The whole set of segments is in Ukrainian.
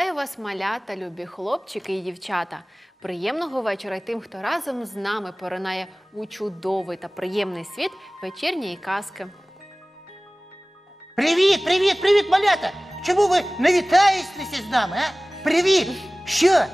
Вітаю вас, малята, любі хлопчики і дівчата. Приємного вечора й тим, хто разом з нами поринає у чудовий та приємний світ вечірньої казки. Привіт, привіт, привіт, малята! Чому ви не вітаєтеся з нами, а? Привіт! Що?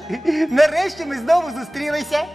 Нарешті ми знову зустрілися.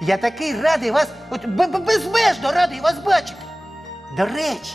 Я такий радий вас, от безмежно радий вас бачити. До речі,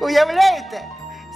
уявляєте?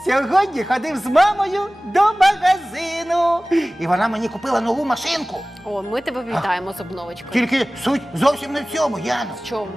Сьогодні ходив з мамою до магазину. І вона мені купила нову машинку. О, ми тебе вітаємо з обновочкою. Тільки суть зовсім не в цьому, Яно. В чому?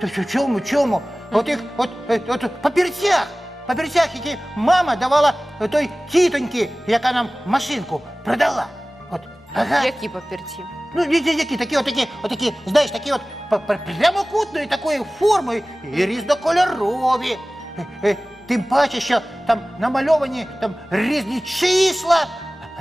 Та що чому, чому? От їх, от, е, от, от папірцях, папірцях, які мама давала той тітоньки, яка нам машинку продала. От, ага. Які папірці? Ну, я- я- які такі, отакі, отакі, знаєш, такі от п- п- прямокутної такої форми і різнокольорові. Е, е, Тим паче, що там намальовані там різні числа,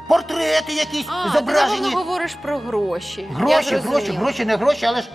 портрети якісь А, ти зображені. напевно говориш про гроші. Я Гроші, зрозуміла. гроші, гроші, не гроші, але ж.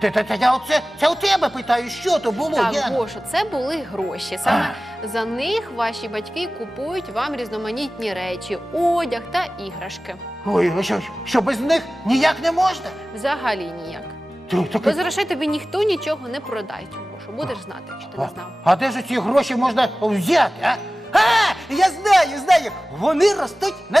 Та, та, та, я оце, це у тебе питаю, що то було, Так, Яна? Гошо, це були гроші. Саме за них ваші батьки купують вам різноманітні речі, одяг та іграшки. Ой, а що, що без них ніяк не можна? Взагалі ніяк. Ти, так, Без грошей тобі ніхто нічого не продасть, Гошо. Будеш знати, якщо ти не знав. а де ж ці гроші можна взяти, а? А, я знаю, знаю. Вони ростуть на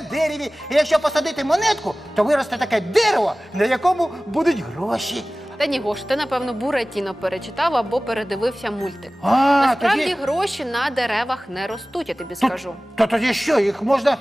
дереві. І якщо посадити монетку, то виросте таке дерево, на якому будуть гроші. Та ні, Гош, ти напевно Буратіно перечитав або передивився мультик. А, Насправді тоді, гроші на деревах не ростуть, я тобі то, скажу. то тоді що, їх можна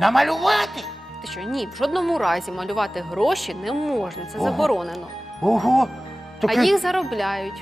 намалювати? Ти що, ні, в жодному разі малювати гроші не можна, це Ого. заборонено. Ого. А таке- їх заробляють.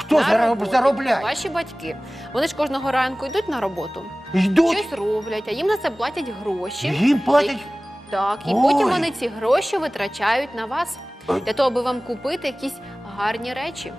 Хто на зароб- роботі. заробляє? Ваші батьки. Вони ж кожного ранку йдуть на роботу, Йдуть, щось роблять, а їм за це платять гроші. їм платять. Так, і Ой. потім вони ці гроші витрачають на вас для того, аби вам купити якісь гарні речі.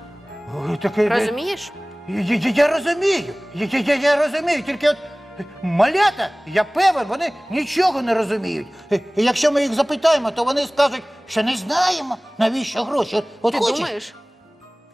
Ой, таке, Розумієш? Я, я, я розумію, я, я, я, я розумію, тільки от е, малята, я певен, вони нічого не розуміють. Е, І якщо ми їх запитаємо, то вони скажуть, що не знаємо, навіщо гроші. От Ти хочеш? думаєш?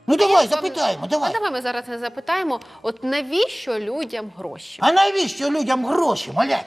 Ну давай, запитаємо, давай. А давай ми зараз не запитаємо, от навіщо людям гроші? А навіщо людям гроші, малята?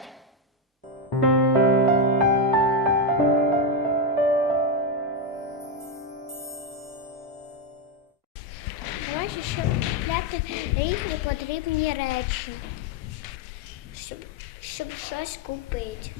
Гроші, щоб купляти різні потрібні речі, щоб, щоб щось купити.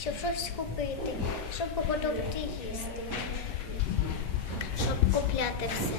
Щоб щось купити, щоб погодувати їсти, купляти все.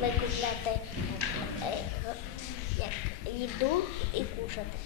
Ми купляти е, як їду і кушати.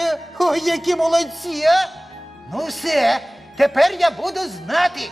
Е, Ой, які молодці, а? Ну все, тепер я буду знати.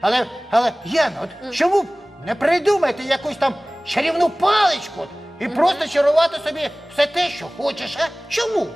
Але, але, Яна, от чому б не придумати якусь там чарівну паличку і просто чарувати собі все те, що хочеш, а? Чому?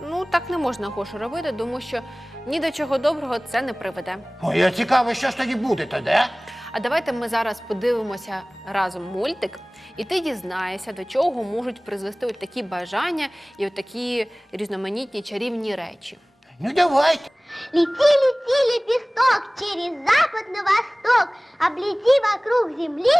Ну так не можна Гошу робити, тому що ні до чого доброго це не приведе. Ой, я цікаво, що ж тоді буде тоді, а? А давайте ми зараз подивимося разом мультик, і ти дізнаєшся, до чого можуть призвести от такі бажання і от такі різноманітні чарівні речі. Ну давайте. Лети, лети, лепесток, через запад на восток, облети вокруг земли,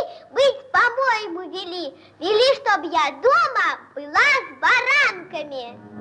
чтоб я дома была с баранками.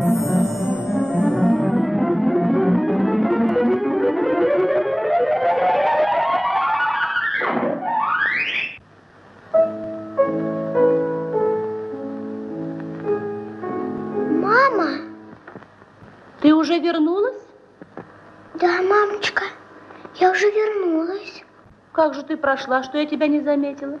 Как же ты прошла, что я тебя не заметила?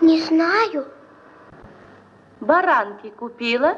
Не знаю. Баранки купила?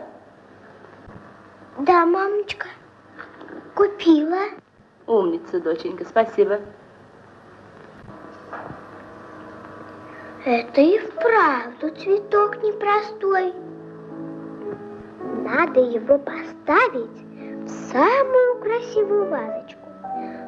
Да, мамочка, купила. Умница, доченька, спасибо. Это и вправду цветок непростой. Надо его поставить в самую красивую вазочку.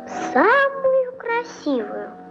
В самую красивую.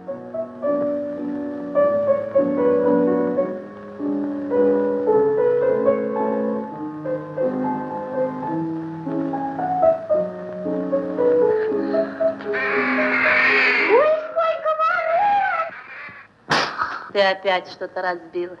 Ты опять что-то разбила.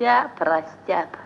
Тяп, растяп.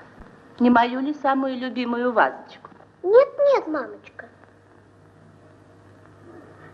Не мою ли самую любимую вазочку? Нет-нет, мамочка.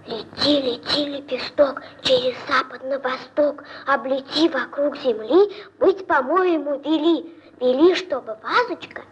Лети, лети, лепесток, через запад на восток, облети вокруг земли, быть, по-моему, вели. Вели, чтобы вазочка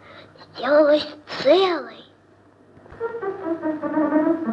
сделалась целой.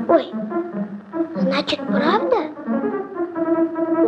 Ой, значит, правда?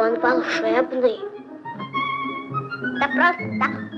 Он волшебный. Да просто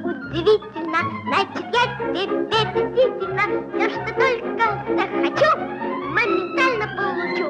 удивительно, значит, я теперь действительно все, что только захочу, моментально получу.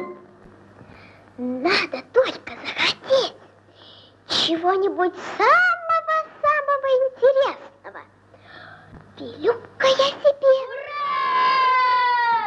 Надо только захотеть чего-нибудь самого-самого интересного. Велю-ка я себе. Ура!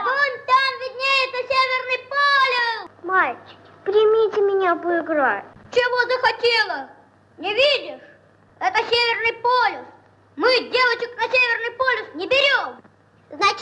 Вон там виднеется Северный полюс. Мальчики, примите меня поиграть. Чего захотела? Не видишь? Это Северный полюс. Мы девочек на Северный полюс не берем.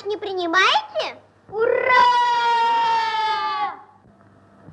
Не принимаете? Ура!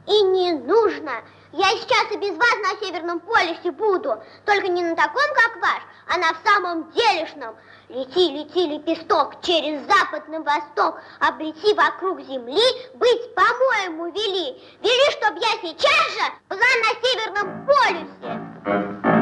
И не нужно. Я сейчас и без вас на Северном полюсе буду. Только не на таком, как ваш, а на самом делешном. Лети, лети, лепесток, через запад на восток, облети вокруг земли, быть, по-моему, вели. Вели, чтоб я сейчас же была на Северном полюсе.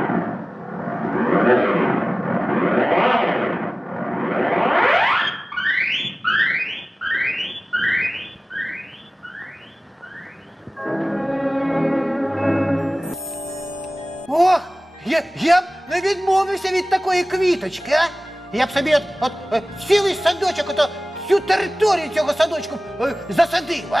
Я, б не відмовився від такої квіточки, а? Я б собі от, от, е, цілий садочок, ото, всю територію цього садочку е, засадив, а?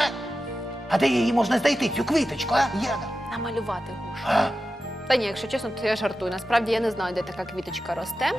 А де її можна знайти, цю квіточку, а, Яна? Намалювати Гошу. А? Та ні, якщо чесно, то я жартую. Насправді я не знаю, де така квіточка росте,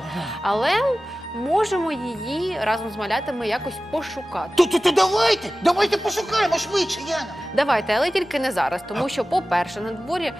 але можемо її разом з малятами якось пошукати. То, то, то давайте, давайте пошукаємо швидше, Яна. Давайте, але тільки не зараз, тому що, по-перше, на дворі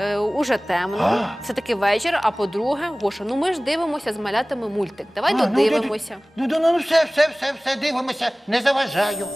е, уже темно, це таки вечір. А по-друге, Гоша, ну ми ж дивимося з малятами мультик. Давай А, ну, додивимося. Ну, ну, ну, ну, все, все, все, все, дивимося, не заважаю.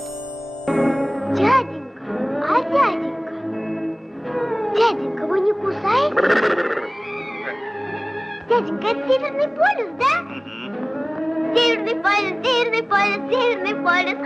Дяденька, а дяденька? Дяденька, не кусаете? Дяденька, это Северный полюс, да? Северный полюс, Северный полюс, Северный полюс.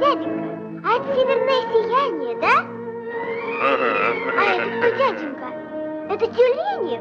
Дяденька, а это северное сияние, да? А это кто, дяденька? Это тюлени?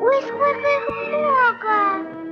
Ой, сколько их много!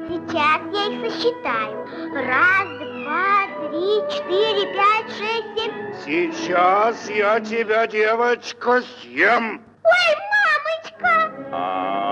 Сейчас я их сосчитаю. Раз, два, три, четыре, пять, шесть, семь. Сейчас я тебя, девочка, съем. Ой, мамочка! Лети,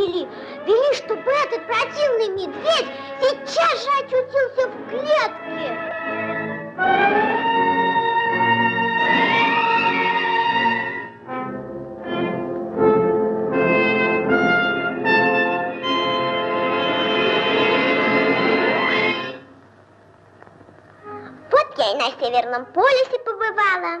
на Северном полюсе побывала.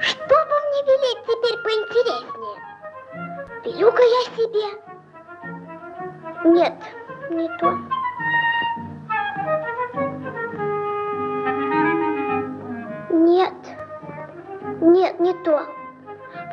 Что бы мне велеть теперь поинтереснее? Велю-ка я себе. Нет, не то. Нет, нет, не то.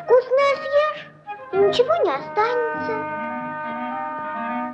Вкусное съешь, и ничего не останется.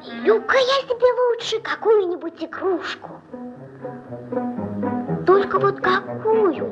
Велю-ка я себе лучше какую-нибудь игрушку. Только вот какую?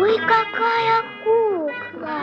Ой, какая кукла!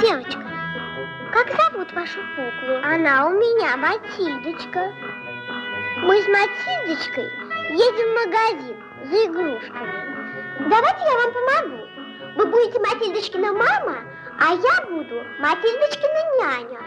Девочка, как зовут вашу куклу? Она у меня Матильдочка. Мы с Матильдочкой едем в магазин за игрушками. Давайте я вам помогу. Вы будете Матильдочкина мама, А я буду Матильдочкина няня.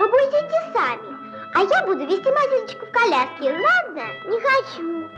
Вы будете идти сами. А я буду вести Матильдочку в коляске. Ладно? Не хочу.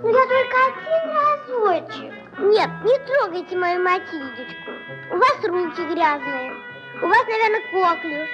Ну я только один разочек. Нет, не трогайте мою Матильдочку. У вас руки грязные. У вас, наверное, коклюш.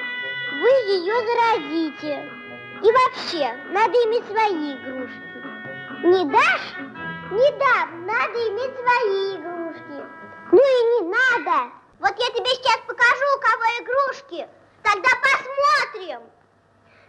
Вы ее заразите. И вообще, надо иметь свои игрушки. Не дашь? Не дам. Надо иметь свои игрушки. Ну и не надо. Вот я тебе сейчас покажу, у кого игрушки. Тогда посмотрим.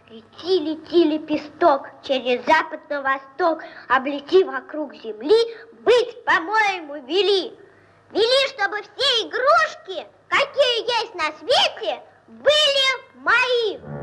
Лети, лети, лепесток, через запад на восток, облети вокруг земли, быть, по-моему, вели. Вели, чтобы все игрушки, какие есть на свете, были мои.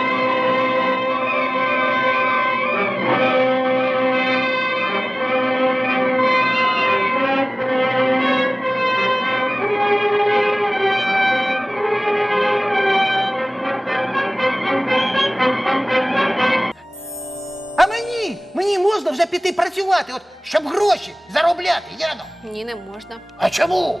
Можна вже піти працювати, от, щоб гроші заробляти, Яно. Ні, не можна. А чому?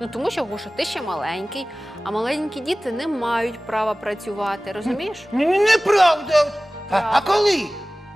Ну тому що Гоша, ти ще маленький, а маленькі діти не мають права працювати, розумієш? Неправда. А, а коли?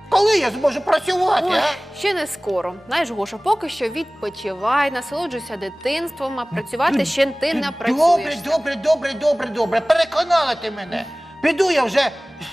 Коли я зможу працювати, Ой, а? ще не скоро. Знаєш, Гоша, поки що відпочивай, насолоджуйся дитинством, а працювати ще ти не Добре, працюєш. добре, добре, добре, добре. Переконала ти мене. Піду я вже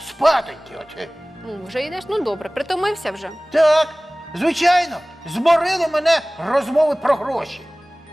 спатоньки. От. Ну, вже йдеш, ну добре, притомився вже. Так, звичайно, зморили мене розмови про гроші.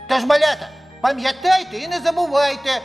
Тож, малята, пам'ятайте і не забувайте.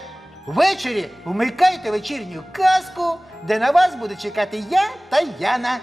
Ввечері вмикайте вечірню казку, де на вас буде чекати я та Яна.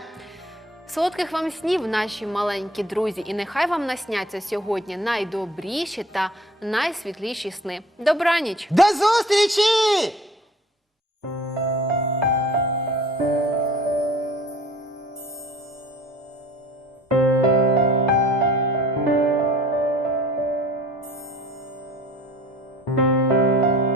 Солодких вам снів, наші маленькі друзі, і нехай вам насняться сьогодні найдобріші та найсвітліші сни. Добраніч! До зустрічі!